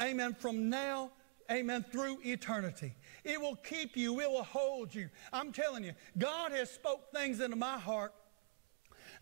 amen, from now, amen, through eternity. It will keep you, it will hold you. I'm telling you, God has spoke things into my heart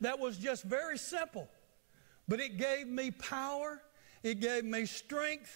that was just very simple, but it gave me power, it gave me strength,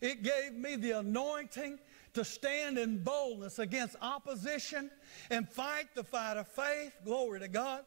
it gave me the anointing to stand in boldness against opposition and fight the fight of faith. Glory to God.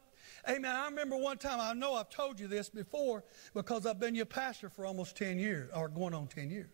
Amen. I remember one time, I know I've told you this before because I've been your pastor for almost 10 years, or going on 10 years.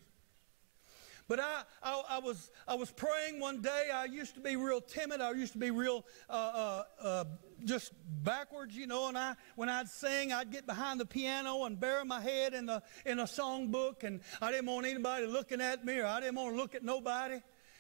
But I, I, I, was, I was praying one day. I used to be real timid. I used to be real uh, uh, uh, just backwards, you know. And I, when I'd sing, I'd get behind the piano and bury my head in, the, in a songbook. And I didn't want anybody looking at me or I didn't want to look at nobody.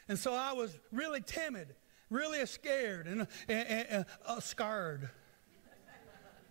And so I was really timid, really scared and, and, and uh, scared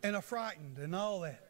and a frightened and all that.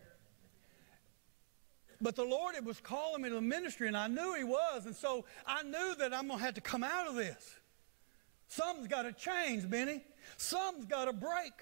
But the Lord it was calling me to the ministry, and I knew He was, and so I knew that I'm going to have to come out of this. Something's got to change, Benny. Something's got to break.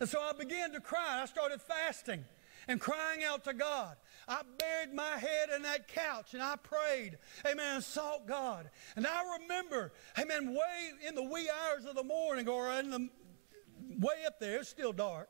And so I began to cry. I started fasting and crying out to God. I buried my head in that couch and I prayed, amen, and sought God. And I remember, amen, way in the wee hours of the morning or in the way up there, it's still dark.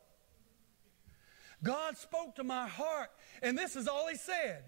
God spoke to my heart, and this is all He said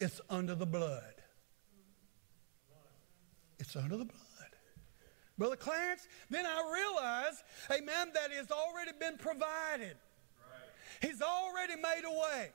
it's under the blood. It's under the blood. Brother Clarence, then I realized, amen, that it's already been provided. Right. He's already made a way.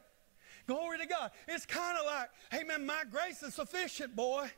Glory to God. It's kind of like, amen, my grace is sufficient, boy.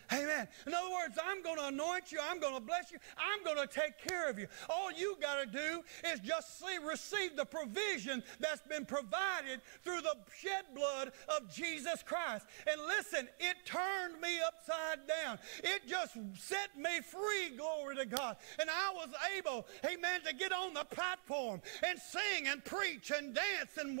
Amen. In other words, I'm going to anoint you. I'm going to bless you. I'm going to take care of you. All you got to do is just see, receive the provision that's been provided through the shed blood of Jesus Christ. And listen, it turned me upside down. It just set me free, glory to God. And I was able, amen, to get on the platform and sing and preach and dance and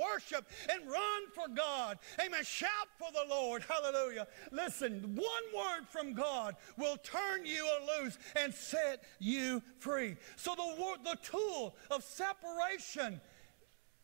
worship and run for God. Amen. Shout for the Lord. Hallelujah. Listen, one word from from God will turn you loose and set you free. So the, word, the tool of separation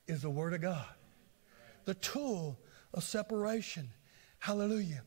is the Word of God. The tool of separation. Hallelujah.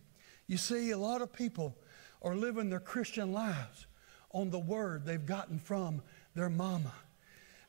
You see, a lot of people are living their Christian lives on the Word they've gotten from their mama.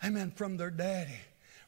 Amen. From their daddy,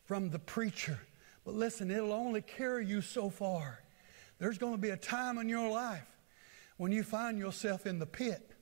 from the preacher. But listen, it'll only carry you so far. There's going to be a time in your life when you find yourself in the pit.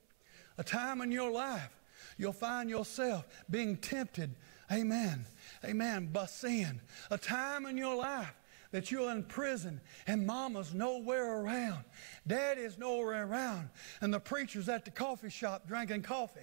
A time in your life you'll find yourself being tempted, amen, amen, by sin. A time in your life that you're in prison and mama's nowhere around, daddy's nowhere around, and the preacher's at the coffee shop drinking coffee.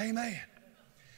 Amen.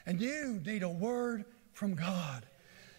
And you need a word from God.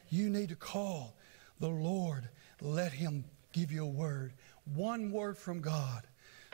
You need to call the Lord. Let Him give you a word. One word from God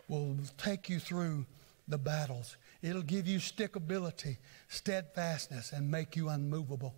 will take you through the battles. It'll give you stickability, steadfastness, and make you unmovable.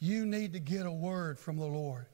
You need to get a word from the Lord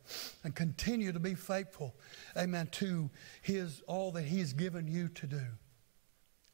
and continue to be faithful, amen, to his all that he's given you to do.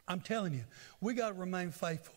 I'm telling you, we got to remain faithful.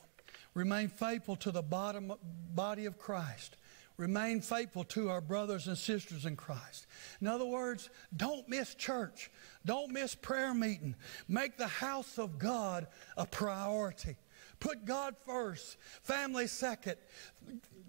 Remain faithful to the bottom, body of Christ. Remain faithful to our brothers and sisters in Christ. In other words, don't miss church. Don't miss prayer meeting. Make the house of God a priority. Put God first, family second,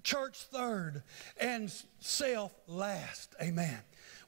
church third, and self last. Amen.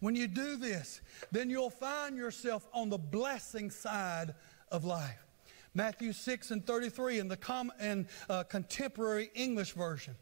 When you do this, then you'll find yourself on the blessing side of life. Matthew 6 and 33 in the com- and, uh, contemporary English version.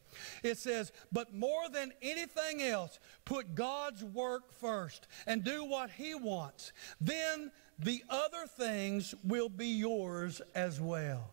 It says, But more than anything else, put God's work first and do what He wants. Then the other things will be yours as well.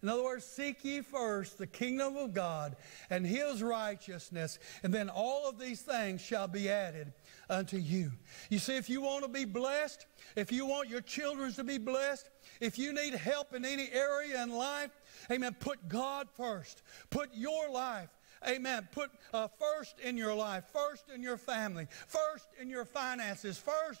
In other words, seek ye first the kingdom of God and his righteousness, and then all of these things shall be added unto you. You see, if you want to be blessed, if you want your children to be blessed, if you need help in any area in life, amen, put God first. Put your life Amen. Put uh, first in your life, first in your family, first in your finances, first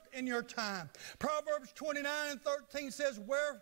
in your time. Proverbs 29 and 13 says, Where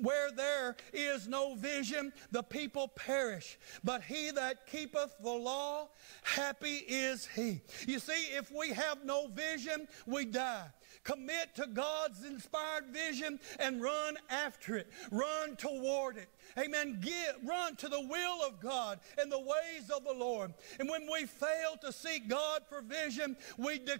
where there is no vision, the people perish. But he that keepeth the law, happy is he. You see, if we have no vision, we die. Commit to God's inspired vision and run after it. Run toward it. Amen. Run to the will of God and the ways of the Lord. And when we fail to seek God for vision, we, de-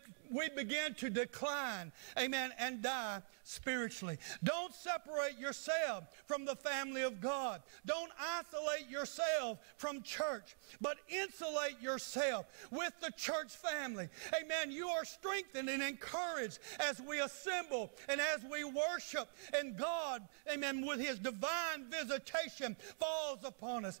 we begin to decline. Amen. And die spiritually. Don't separate yourself from the family of God. Don't isolate yourself from church, but insulate yourself with the church family. Amen. You are strengthened and encouraged as we assemble and as we worship. And God, amen, with his divine visitation falls upon us.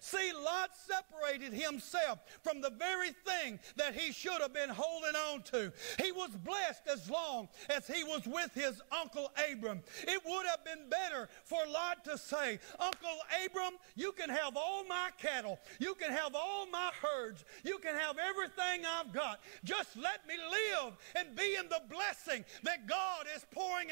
See, Lot separated himself from the very thing that he should have been holding on to. He was blessed as long as he was with his uncle Abram. It would have been better for Lot to say, Uncle Abram, you can have all my cattle. You can have all my herds. You can have everything I've got. Just let me live and be in the blessing that God is pouring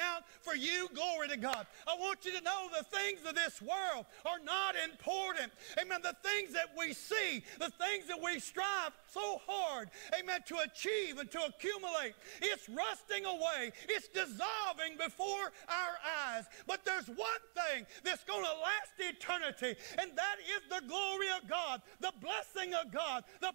out for you. Glory to God. I want you to know the things of this world are not important. Amen. The things that we see, the things that we strive so hard, amen, to achieve and to accumulate, it's rusting away. It's dissolving before our eyes. But there's one thing that's going to last eternity, and that is the glory of God, the blessing of God, the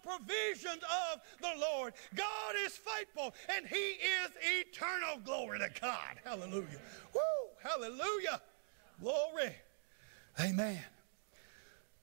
provisions of the Lord. God is faithful, and He is eternal. Glory to God. Hallelujah. Woo! Hallelujah. Glory. Amen.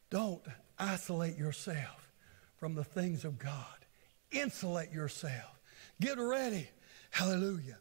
Don't isolate yourself from the things of God. Insulate yourself. Get ready. Hallelujah.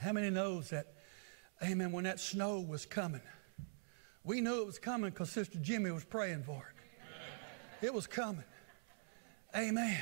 How many knows that, amen, when that snow was coming, we knew it was coming because Sister Jimmy was praying for it. It was coming. Amen.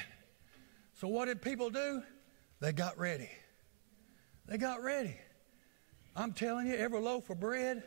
So what did people do? They got ready. They got ready. I'm telling you, every loaf of bread,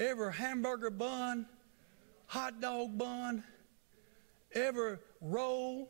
every hamburger bun, hot dog bun, every roll,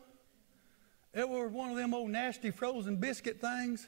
ever one of them old nasty frozen biscuit things,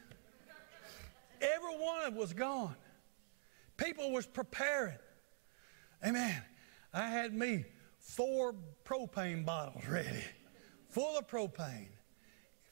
every one of was gone. People was preparing. Amen. I had me four propane bottles ready, full of propane,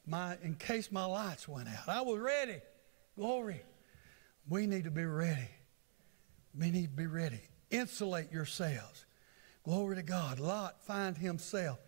my, in case my lights went out. I was ready. Glory. We need to be ready. We need to be ready. Insulate yourselves. Glory to God. Lot find himself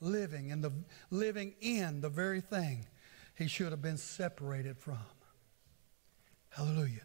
living in the living in the very thing he should have been separated from. Hallelujah.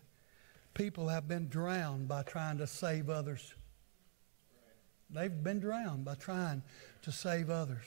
People have been drowned by trying to save others. They've been drowned by trying to save others.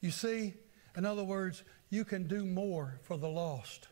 You see, in other words, you can do more for the lost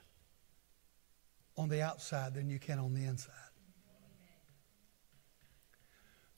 on the outside than you can on the inside.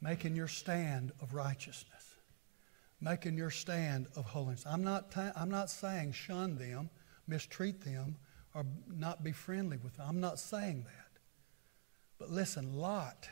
Making your stand of righteousness, making your stand of holiness. I'm not, ta- I'm not saying shun them, mistreat them, or not be friendly with them. I'm not saying that. But listen, Lot,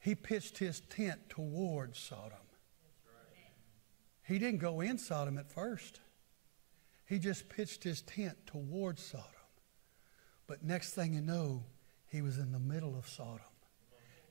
he pitched his tent towards Sodom. He didn't go in Sodom at first. He just pitched his tent towards Sodom. But next thing you know, he was in the middle of Sodom.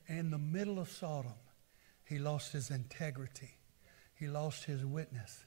In the middle of Sodom, he lost his integrity. He lost his witness.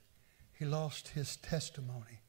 He lost his testimony.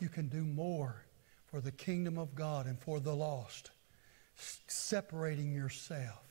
You can do more for the kingdom of God and for the lost. Separating yourself,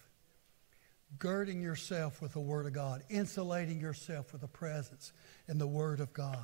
girding yourself with the Word of God, insulating yourself with the presence and the Word of God,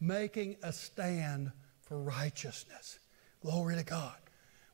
making a stand for righteousness. Glory to God.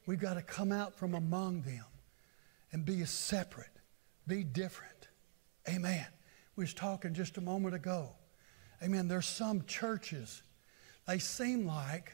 We've got to come out from among them and be separate, be different. Amen. We was talking just a moment ago. Amen. There's some churches, they seem like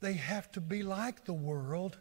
they have to be like the world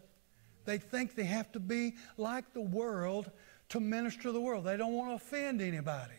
They think they have to be like the world to minister to the world. They don't want to offend anybody.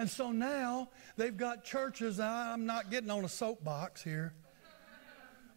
And so now they've got churches. I'm not getting on a soapbox here.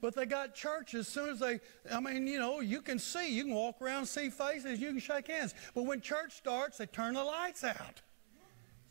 But they got churches, as soon as they, I mean, you know, you can see, you can walk around, see faces, you can shake hands. But when church starts, they turn the lights out.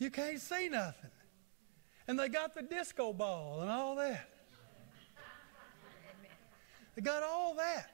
You can't see nothing. And they got the disco ball and all that. They got all that.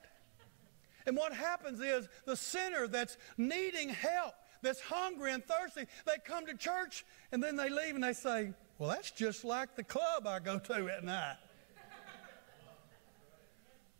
And what happens is the sinner that's needing help, that's hungry and thirsty, they come to church and then they leave and they say, Well, that's just like the club I go to at night.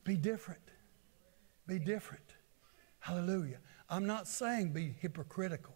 Be different. Be different. Hallelujah. I'm not saying be hypocritical.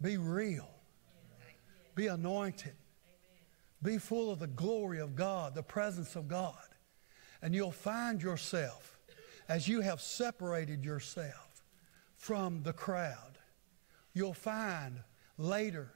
Be real. Be anointed. Be full of the glory of God, the presence of God. And you'll find yourself as you have separated yourself from the crowd. You'll find later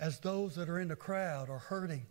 as those that are in the crowd are hurting,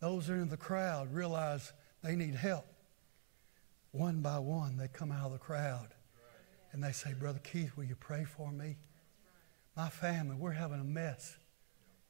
those that are in the crowd realize they need help one by one, they come out of the crowd and they say, Brother Keith, will you pray for me? My family, we're having a mess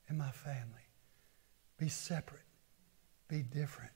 in my family. Be separate, be different,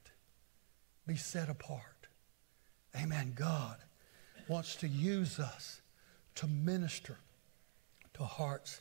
be set apart. Amen. God wants to use us to minister to hearts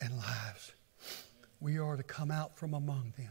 and lives. We are to come out from among them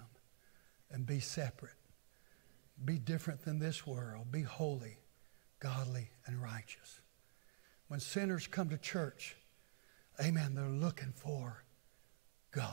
and be separate. Be different than this world. Be holy, godly, and righteous. When sinners come to church, amen, they're looking for God.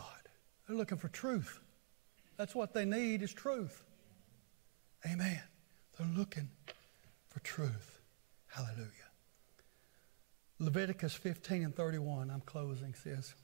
They're looking for truth. That's what they need is truth. Amen. They're looking for truth. Hallelujah. Leviticus 15 and 31, I'm closing, says.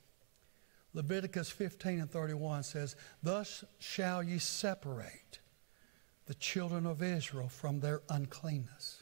Leviticus 15 and 31 says, Thus shall ye separate the children of Israel from their uncleanness,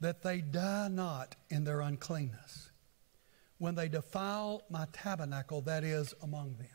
that they die not in their uncleanness, when they defile my tabernacle that is among them.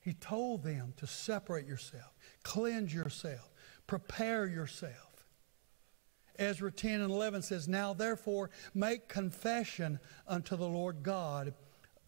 He told them to separate yourself, cleanse yourself, prepare yourself. Ezra 10 and 11 says, Now therefore make confession unto the Lord God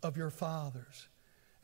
of your fathers,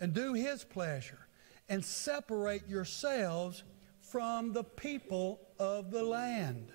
and do his pleasure, and separate yourselves from the people of the land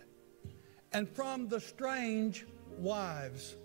and from the strange wives.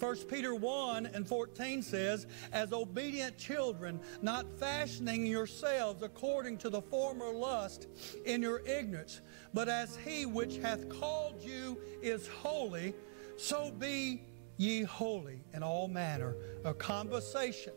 1 Peter 1 and 14 says, As obedient children, not fashioning yourselves according to the former lust in your ignorance, but as he which hath called you is holy, so be ye holy in all manner of conversation.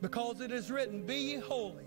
Because it is written, Be ye holy,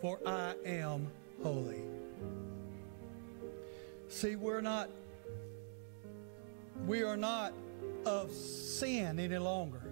for I am holy. See, we're not, we are not of sin any longer.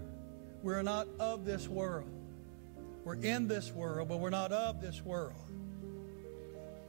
We're not of this world. We're in this world, but we're not of this world.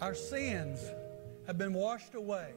Our sins have been washed away,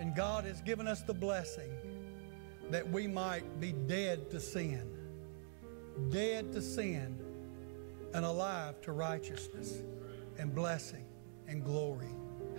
and God has given us the blessing that we might be dead to sin, dead to sin, and alive to righteousness and blessing and glory.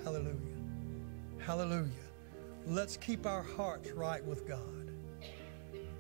Hallelujah. Hallelujah. Let's keep our hearts right with God.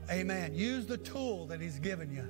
Amen. Use the tool that He's given you.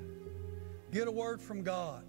Get a word from God.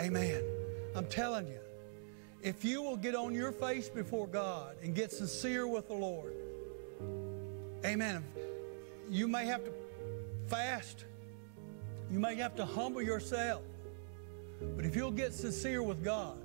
Amen. I'm telling you, if you will get on your face before God and get sincere with the Lord, amen. You may have to fast, you may have to humble yourself. But if you'll get sincere with God,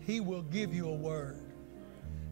He will give you a word.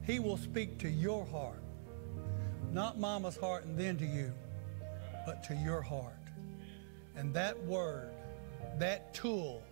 He will speak to your heart. Not mama's heart and then to you, but to your heart. And that word, that tool,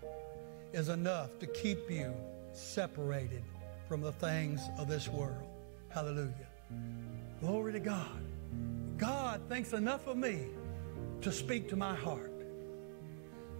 is enough to keep you separated from the things of this world. Hallelujah. Glory to God. God thinks enough of me to speak to my heart.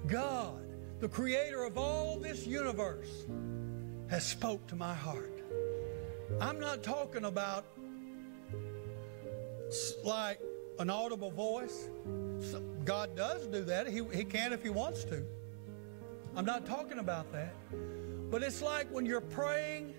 God the creator of all this universe, has spoke to my heart. I'm not talking about like an audible voice. God does do that. He, he can if he wants to. I'm not talking about that. But it's like when you're praying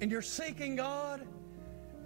and you're seeking God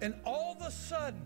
And all of a sudden,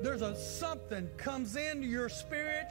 there's a something comes into your spirit,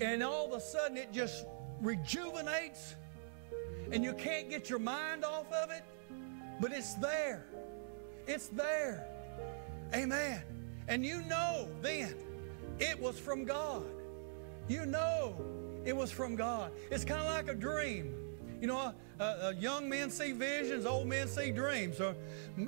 and all of a sudden it just rejuvenates, and you can't get your mind off of it, but it's there. It's there. Amen. And you know then it was from God. You know it was from God. It's kind of like a dream. You know, uh, uh, young men see visions, old men see dreams. So,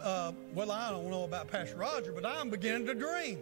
uh, well, I don't know about Pastor Roger, but I'm beginning to dream.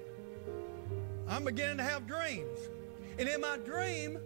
I'm beginning to have dreams. And in my dream,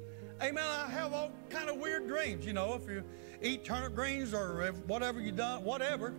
amen, I have all kind of weird dreams. You know, if you eat turnip greens or whatever you done, whatever,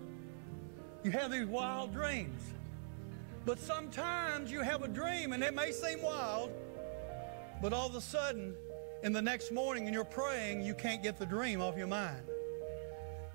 you have these wild dreams. But sometimes you have a dream and it may seem wild, but all of a sudden, in the next morning and you're praying, you can't get the dream off your mind.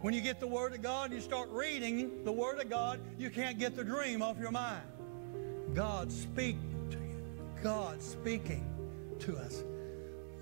When you get the Word of God, you start reading the Word of God, you can't get the dream off your mind. God speak to you. God speaking to us.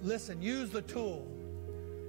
Listen, use the tool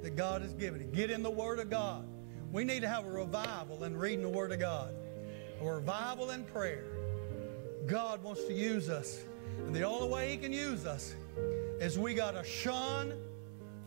that God has given you. Get in the Word of God. We need to have a revival in reading the Word of God, revival in prayer. God wants to use us. And the only way He can use us is we got to shun,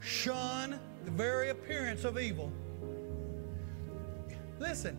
shun the very appearance of evil. Listen,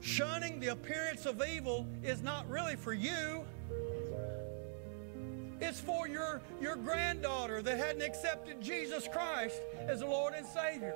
shunning the appearance of evil is not really for you. It's for your, your granddaughter that hadn't accepted Jesus Christ as the Lord and Savior.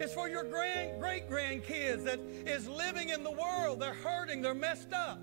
It's for your grand, great grandkids that is living in the world. They're hurting, they're messed up.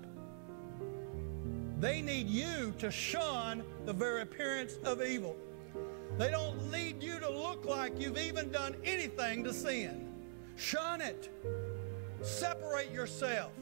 They need you to shun the very appearance of evil. They don't need you to look like you've even done anything to sin. Shun it. Separate yourself.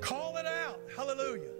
Call it out. Hallelujah.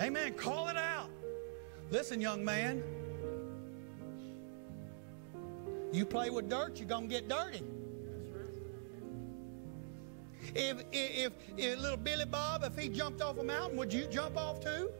Amen. Call it out. Listen, young man. You play with dirt, you're going to get dirty. If, if, if little Billy Bob, if he jumped off a mountain, would you jump off too?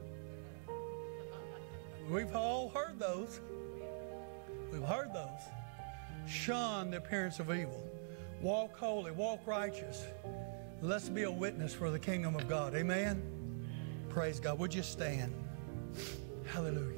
We've all heard those. We've heard those. Shun the appearance of evil. Walk holy, walk righteous. Let's be a witness for the kingdom of God. Amen. Praise God. Would you stand? Hallelujah.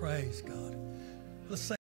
Praise God. Let's sing.